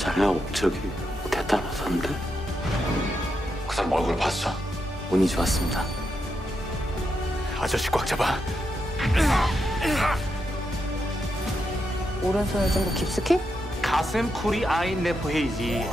자네 업적이 대단하던데? 그 사람 얼굴 봤어? 운이 좋았습니다. 아저씨 꽉 잡아. 오른손을 좀 더 깊숙이? 가슴 풀이 아인 래퍼 헤이지.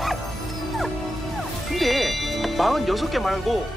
근데 46개 말고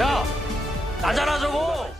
야, 나잖아 저거.